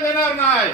देणार नाही?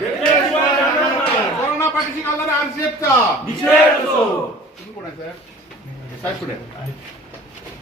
कोरोना पाठीशी घालणाऱ्या आरसीएफचा तुम्ही कोण आहे साहेब साहेब कुठे आहे?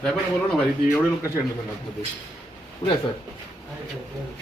साहेबांना बोलव ना भाई ती एवढे लोक कसे हँडल करतात ते कुठे आहे साहेब.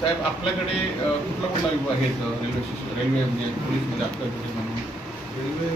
साहेब आपल्याकडे कुठला कुठला विभाग आहे? रेल्वे स्टेशन रेल्वे म्हणजे पोलीसमध्ये आपल्याकडे म्हणून रेल्वे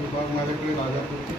विभाग माझ्याकडे राजापूरची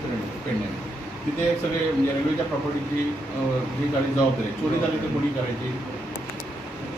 पेंड आहे तिथे सगळे म्हणजे रेल्वेच्या प्रॉपर्टीची जी गाडी जबाबदारी. चोरी झाली तर कोणी करायची?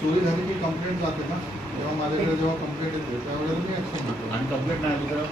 चोरी झाली की कंप्लेंट जाते ना. तेव्हा माझ्याकडे जेव्हा कंप्लेंट येते त्यावेळेला मी ऍक्शन घेतो. आणि कंप्लेंट नाही आली तर?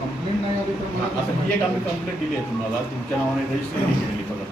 कंप्लेंट नाही आली तर मला असं ही एक आम्ही कंप्लेंट दिली आहे तुम्हाला. तुमच्या नावाने रजिस्टर केली बघा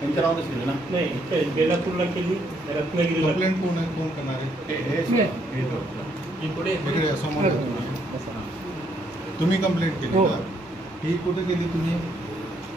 त्यांच्या नावानेच केली ना? नाही बेलापूरला केली रत्नागिरीला. कंप्लेंट कोण आहे? कोण करणार आहे? हे हे हे जो. ही पुढे समोर तुम्ही. तुम्ही कंप्लेंट केली हो. ही कुठे केली तुम्ही?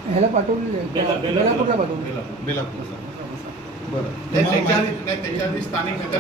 ह्याला पाठवलेलं आहे. बेला- बेलापूरला पाठवलं बेलापूर. बरं तुम्हाला त्याच्या आधी माहिती-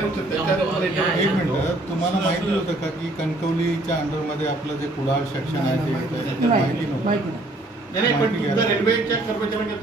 होते, त्याच्या आधी एक मिनिट तुम्हाला माहिती होतं का की कणकवलीच्या अंडरमध्ये आपलं जे कुडाळ सेक्शन आहे ते? माहिती नाही नाही पण. रेल्वेच्या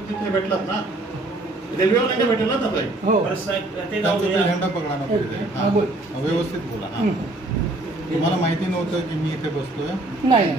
तिथे भेटलात ना रेल्वेवाल्यांना भेटेल ना ताई हो. झेंडा पकडा ना पुढे हा. बोल. व्यवस्थित बोला. तुम्हाला माहिती नव्हतं की मी इथे बसतोय नाही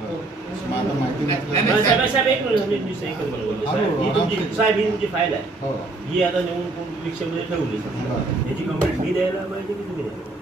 माहिती नाही, साहेब साहेब एक मिनिट मी- बोलतो. साहेब, ही. तुमची साहेब ही तुमची फाईल आहे हो ही आता नेऊन कोण रिक्षामध्ये ठेवली बरं. याची कंप्लेंट मी द्यायला पाहिजे की तुम्ही द्यायला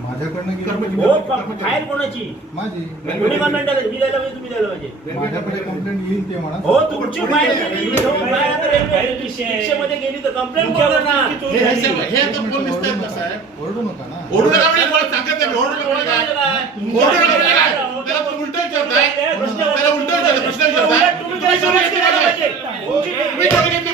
माझ्याकडनं गेली कर्मचारी- हो पण फाईल कोणाची? माझी. कोणी कंप्लेंट आली मी द्यायला पाहिजे तुम्ही द्यायला पाहिजे. माझ्याकडे कंप्लेंट येईल ते म्हणा. हो तुमची फाईल गेली. हो, फाईल आता रेल्वे रिक्षामध्ये गेली तर कंप्लेंट करणार हे हे साहेब, हे आता कोण दिसतायत ना साहेब? ओरडू नका ना. ओरडू नका म्हणजे मला सांगत नाही, ओरडू नका म्हणजे काय? ओरडू नका. म्हणजे काय? त्याला तुम्ही उलटं विचारताय? त्याला उलटं विचारताय. प्रश्न विचारताय. तुम्ही चोरी घेतली पाहिजे. तुम्ही चोरी घेतली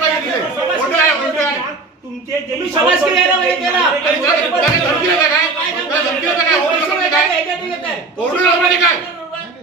पाहिजे. तिथे उलटं आहे उलटं आहे. तुमचे जे तुम्ही समाजकीय यायला पाहिजे त्याला. आणि काय- काय धमकी देता काय? काय धमकी देता काय? ओरडू नका म्हणजे काय? ओरडू नका म्हणजे काय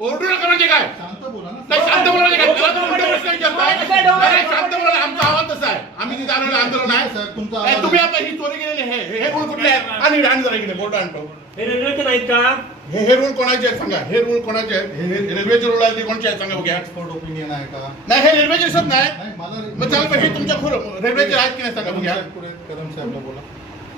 ओरडू नका म्हणजे काय? शांत बोला ना. नाही शांत बोला म्हणजे काय? त्याला तुम्ही उलटे प्रश्न विचारताय. नाही, नाही, शांत बोला ना. आमचा आवाज तसा आहे. आम्ही तिथे आलेलो आंदोलन आहे. साहेब, तुमचा नाही, तुम्ही. आता ही चोरी आहे. हे- हे रूल कुठले आहेत? आणि आणि जरा इकडे बोर्ड आणतो हे रेल्वेचे नाहीत का? हे हे रूल कोणाचे आहेत? सांगा. हे रूल कोणाचे आहेत? हे हे रेल्वेचे रूल आहेत ते कोणचे आहेत? सांगा बघूया एक्सपर्ट ओपिनियन आहे का? नाही हे रेल्वेचे दिसत नाही. नाही मला मग चाल हे तुमच्या खुर रेल्वेचे आहेत की नाही? सांगा बघूया पुढे. कदम साहेबला बोला.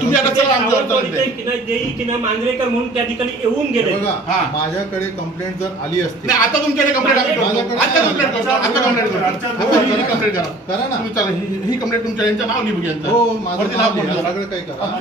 तुमच्या आता चला आमच्यावर चालत आहे. मांजरेकर म्हणून त्या ठिकाणी येऊन गेले. हे बघा हा. माझ्याकडे कंप्लेंट जर आली असती. नाही आता तुमच्याकडे कंप्लेंट आम्ही करतो माझ्याकडे- आता कंप्लेंट करतो. आता कंप्लेंट करतो. आता ही कंप्लेंट करा. करा ना. तुम्ही चला ही ही कंप्लेंट तुमच्या यांचं नाव लिहू यांचं हो माझं वरती नाव लिहा. लिहा, सगळं काही करा.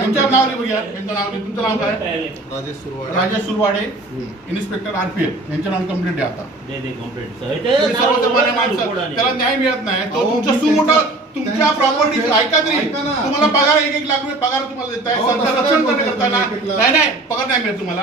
यांच्यावर नाव लिहू घ्या. यांचं नाव लिहू तुमचं नाव काय? राजेश सुरवाडे. राजेश सुरवाडे इन्स्पेक्टर आरपीएफ यांच्या नावाने कंप्लेंट द्या आता. दे दे कंप्लेंट तुम्ही सर्वसामान्य माणसं. त्याला न्याय मिळत नाही. तो अहो, तुमचं मी सुमोठं त्यांचं- तुमच्या प्रॉपर्टी ऐका तरी. तुम्हाला पगार एक एक लाख रुपये पगार तुम्हाला देत आहे सरकार रक्षण करताना? नाही नाही पगार नाही मिळत तुम्हाला.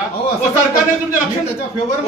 सरकारने बोलता? तुमचे मी रक्षण favor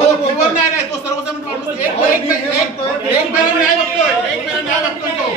नाही नाही तो सर्वसामान्य माणूस एक महिना न्याय मागतोय एक महिना न्याय मागतोय तो.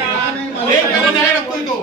एक महिना न्याय मागतोय तो.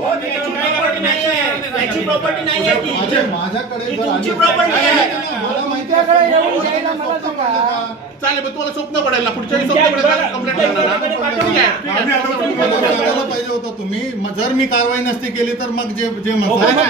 प्रॉपर्टी नाही आहे त्याची प्रॉपर्टी नाही आहे ती. माझ्या- माझ्याकडे ही जर तुमची आली- property आहे. मला माहिती तुमच्याकडे आहे. जायला मला स्वप्न सांगा. पडलं का? चालेल पण तुम्हाला स्वप्न पडेल ना पुढच्या वेळी स्वप्न पडेल कंप्लेंट करणार ना ठीक आहे, ठीक आहे. मला सांगायला पाहिजे होतं तुम्ही म- जर मी कारवाई नसती केली तर मग जे जे.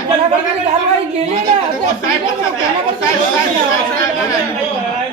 कोणाकडे तरी कारवाई केली ना ओ, साहेब, साहेब, साहेब, साहेब, साहेब, साहेब,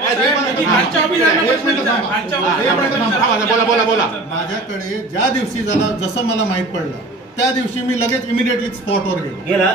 साहेब, एक मिनिट थांबा. एक मिनिट थांबा. बोला बोला बोला माझ्याकडे ज्या दिवशी झाला जसं मला माहीत पडलं त्या दिवशी मी लगेच इमिडिएटली स्पॉटवर गेलो गेला.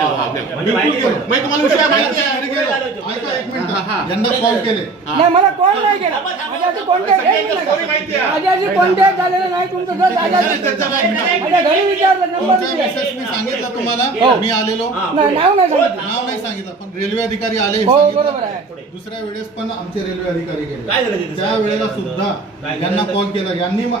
म्हणजे माहिती गेलो. पडलं. मग तुम्हाला विषय माहिती आहे हा, हा. यांना कॉल. केले नाही मला कॉल नाही केला. माझ्याशी आहे. माझ्याशी कॉन्टॅक्ट झालेला नाही तुमचं नाही, माझ्या घरी विचारलं नंबर. मिसेसनी सांगितलं तुम्हाला. हो. मी आलेलो. हा, नाही नाव नाही सांगितलं. नाव नाही सांगितलं. पण रेल्वे अधिकारी आले हे हो. बरोबर आहे. दुसऱ्या वेळेस पण आमचे रेल्वे अधिकारी गेले? त्या वेळेला सुद्धा यांना? कॉल केला. यांनी मा-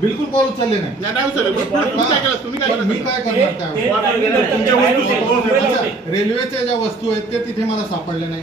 बिलकुल कॉल उचलले नाही. काय मी करणार त्यावेळेस. रेल्वेच्या ज्या वस्तू आहेत ते तिथे मला सापडले नाही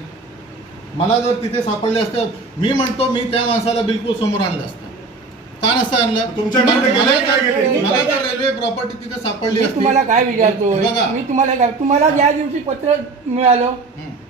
मला जर तिथे सापडले असते मी म्हणतो मी त्या माणसाला बिलकुल समोर आणलं असतं का नसतं आणलं तुमच्याकडे मला- गेले काय गेले? मला- मला तर रेल्वे प्रॉपर्टी तिथे सापडली असती. तुम्हाला काय विचारतो बघा. मी तुम्हाला काय तुम्हाला ज्या दिवशी पत्र मिळालं.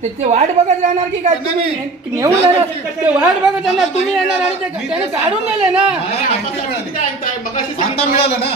ते ते वाट बघत राहणार की काय तुम्ही. नेऊन ते वाट बघत राहणार तुम्ही येणार आणि ते काढून. नेले ना मला माहिती मिळाली. काय ऐकताय? मगाशी आता मिळालं ना.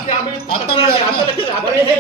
आता मिळालं. हे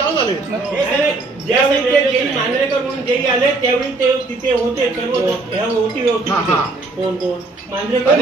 ज्यावेळी ते जेई मांजरेकर म्हणून जेई आले त्यावेळी ते तिथे होते सर्व ह्या होती व्यवस्थित हा, हा. कोण कोण मांजरेकर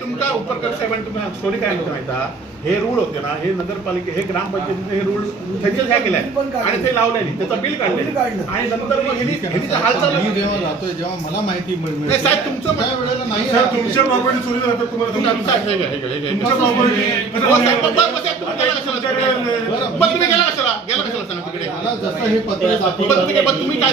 तुमका उपरकर साहेबांनी तुम्ही स्टोरी काय होतं माहिती? हे रूल होते ना हे नगरपालिके हे ग्रामपंचायतीने हे रूल त्यांच्याच ह्या केलाय आणि ते लावले नाही त्याचं बिल काढले आणि नंतर मग ह्यांनी ह्यांनी ते हालचाल मी जेव्हा राहतोय जेव्हा मला माहिती मिळ- मिळते नाही, साहेब, तुमचं- त्या वेळेला नाही. तुमच्या प्रॉपर्टी चोरी जातात तुम्हाला तुमच्या- तुमच्या हे घ्या, हे घ्या, हे घ्या. तुमच्या हो, property- साहेब, मग- मग- मग साहेब, तुम्ही गेला कशाला तिकडे? बरं. मग तुम्ही गेला कशाला गेला कशाला सांगा तिकडे मला जसं हे पत्र दाखवलं पण तुम्ही काय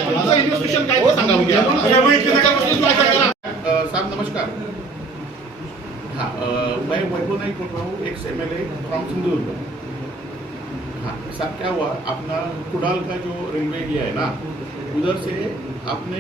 तुमचं इन्व्हेस्टिगेशन काय ते सांगा म्हणजे त्यामुळे इथे तुमच्या गोष्टी काय सांगा ना. अ, साहब नमस्कार हाँ मैं वैभव नहीं बोल रहा हूँ ex M L A from Sindhudurg हाँ साहब क्या हुआ अपना कुडाल का जो रेलवे ये है ना उधर से आपने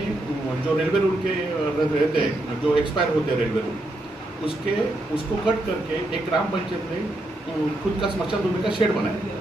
जो रेलवे रूल के रहते हैं जो एक्सपायर होते हैं रेलवे रूल उसके उसको कट करके एक ग्राम पंचायत ने खुद का स्मशान भूमि का शेड बनाया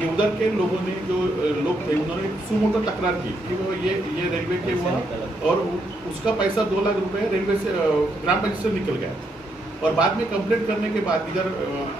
ये उधर के लोगों ने जो लोग थे उन्होंने सुमोटो तकरार की कि वो ये ये रेलवे के हुआ और उसका पैसा दो लाख रुपए रेलवे से ग्राम पंचायत से निकल गया। और बाद में कंप्लेंट करने के बाद इधर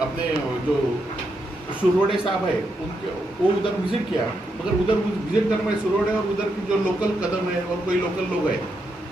अपने जो सुरोडे साहब है उनके वो उधर विज़िट किया। मगर उधर विज़िट करने में सुरोडे और उधर की जो लोकल कदम है और कोई लोकल लोग है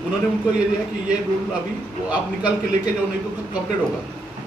उन्होंने उनको ये दिया कि ये रूल अभी वो आप निकाल के लेके जाओ नहीं तो कंप्लेंट होगा।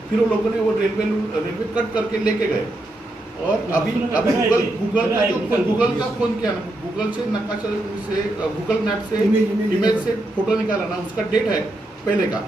फिर वो लोगों ने वो रेलवे रेलवे कट करके लेके गए। और अभी अभी गूगल गूगल का जो गूगल का फ़ोन किया ना गूगल से नकाशा से गूगल मैप से इमेज से फ़ोटो निकाला ना उसका डेट है पहले का।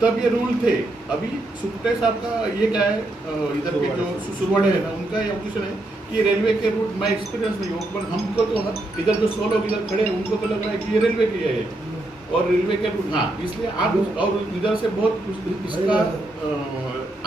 तब ये रूल थे। अभी सुखटे साहब का ये क्या है इधर के जो सुरवाड़े। है ना उनका ये ऑप्शन है कि रेलवे के रूट मैं एक्सपीरियंस नहीं हूँ पर हमको तो इधर जो सौ लोग इधर खड़े हैं उनको तो लग रहा है कि ये रेलवे के है। और रेलवे के रूट हाँ इसलिए आप और इधर से बहुत इसका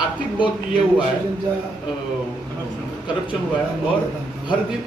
आर्थिक बहुत ये हुआ है। करप्शन हुआ है और हर दिन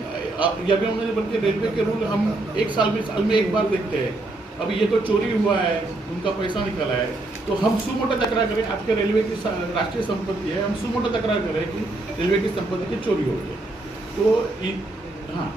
या भी उन्होंने बल्कि रेलवे के रूल हम एक साल में साल में एक बार देखते हैं। अभी ये तो चोरी हुआ है, उनका पैसा निकला है। तो हम सुमोटा तकरार करें आपके रेलवे की राष्ट्रीय संपत्ति है, हम सुमोटा तकरार करें कि रेलवे की संपत्ति की चोरी हो गई। तो हाँ हाँ।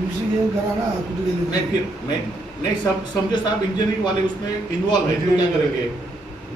नहीं फिर नहीं नहीं सब समझो साहब इंजीनियरिंग वाले उसमें इन्वॉल्व है तो क्या करेंगे?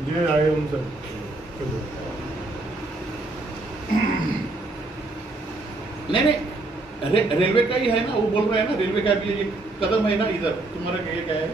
जे आहे उनचं नहीं नहीं रे, रेलवे का ही है ना वो बोल रहे हैं ना रेलवे का भी ये कदम है ना इधर। तुम्हारा ये क्या है?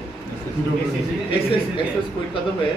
एस कोई कदम है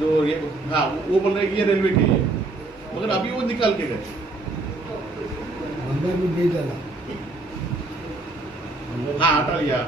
जो ये हाँ वो बोल रहे हैं ये रेलवे की है मगर अभी वो निकाल के गए। हाँ हटा लिया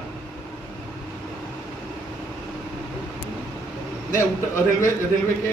नहीं रेलवे रेलवे के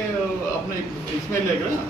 अपने इसमें ले गए ना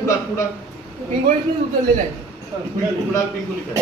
कुडा कुडा? पिंगोळीतून उतरलेला आहे. कुडा पिंगुली का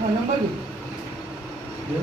हा नंबर घे.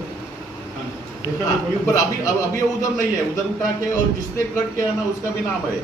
हाँ, पर अभी अभी उधर नहीं है उधर उठा के और जिसने कट किया ना उसका भी नाम है।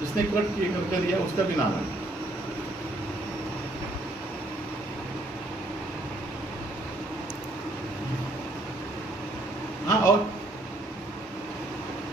जिसने कट करके दिया उसका भी नाम हाँ।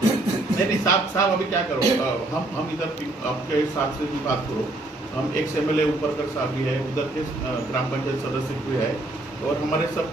नहीं नहीं साहब साहब अभी क्या करो? हम हम इधर आपके साथ से भी बात करो। हम एक एम एल ए ऊपरकर साहब भी है उधर के ग्राम पंचायत सदस्य भी है और हमारे सब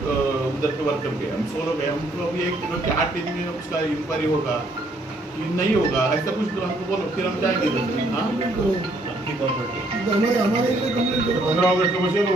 उधर के वर्कर भी हैं। हम सौ लोग हैं। हमको अभी एक दिनों के आठ दिन में उसका इंक्वायरी होगा कि नहीं होगा ऐसा कुछ तो हमको बोलो फिर हम जाएँगे हाँ? बसेल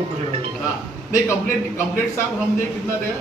हाँ। नहीं कंप्लेंट कंप्लेंट साहब हमने कितना दिया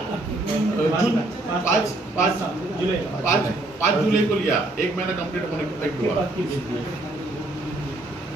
जून पाँच पाँच जुलै पाँच पाँच जुलाई को लिया। एक महीना कंप्लीट होने को तक हुआ।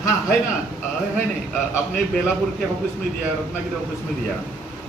हाँ है ना? है नहीं? अपने बेलापुर के ऑफ़िस में दिया रत्नागिरी ऑफ़िस में दिया।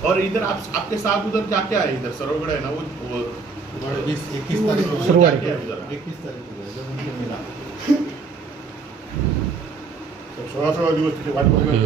और इधर आप आपके साथ उधर क्या क्या आए इधर? सरोगढ़ है ना वो, इक्कीस तारीख उधर? एकवीस तारीख म्हणजे सोळा सोळा दिवस वाट बघणार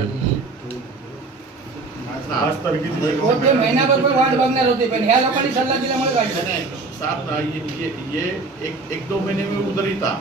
सल्ला दिल्यामुळे नहीं, काढलं नहीं, साहब ना ये ये ये एक एक दो महीने में उधर ही था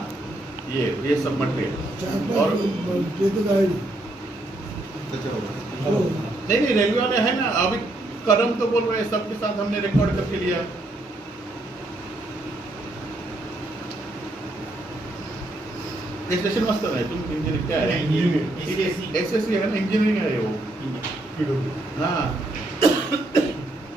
ये ये सब मटेरियल और नहीं नहीं रेलवे वाले है ना अभी कदम तो बोल रहे हैं सबके साथ हमने रिकॉर्ड करके लिया स्टेशन मास्टर है तुम इंजीनियर क्या है एस एस सी है ना इंजीनियरिंग है वो हाँ।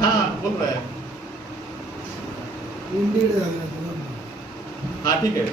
हाँ बोल रहा है। हाँ ठीक है।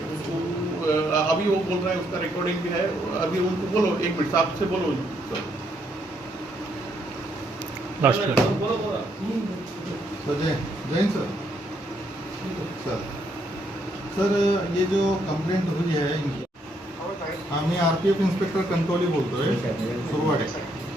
अभी वो बोल रहा है उसका रिकॉर्डिंग भी है। अभी उनको बोलो एक मिनट साहब से बोलो। Jai Jain sir. Sir sir ये जो कंप्लेंट हुई है इनकी। हा मी R P F inspector Kantoli बोलतोय. सुरवाडे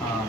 हां.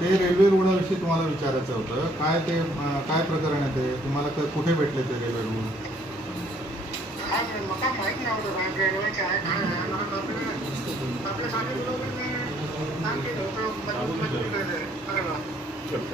ते रेल्वे रुग्णाविषयी तुम्हाला विचारायचं होतं. काय ते अं, काय प्रकरण आहे ते? तुम्हाला क- कुठे भेटले ते रेल्वे रुळ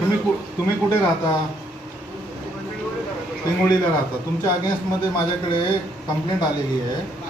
तुम्ही कु- तुम्ही कुठे राहता? पिंगोळीला राहता. तुमच्या अगेन्स्टमध्ये माझ्याकडे कंप्लेंट आलेली आहे.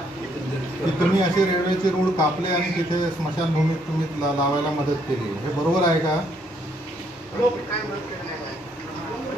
की तुम्ही असे रेल्वेचे रूळ कापले आणि तिथे स्मशानभूमीत तुम्ही ला- लावायला मदत केली. हे बरोबर आहे का?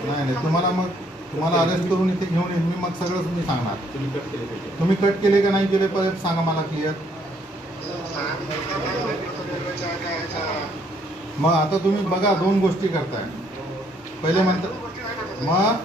नाही नाही. तुम्हाला मग तुम्हाला अरेस्ट करून इथे घेऊन येईन मी मग सगळं तुम्ही सांगणार. तुम्ही कट केले का? नाही केले? परत सांगा मला क्लिअर मग आता तुम्ही बघा दोन गोष्टी करताय. पहिले म्हणता मग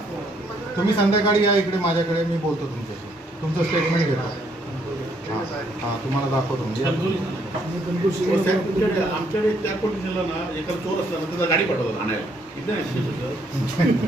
तुम्ही संध्याकाळी या इकडे माझ्याकडे. मी बोलतो तुमच्याशी. तुमचं स्टेटमेंट घेतो. हां हां तुम्हाला दाखवतो. आमच्याकडे त्या कंडिशनला ना एखादा चोर असला ना त्याचा गाडी पाठवतात आणायला इथे नाही.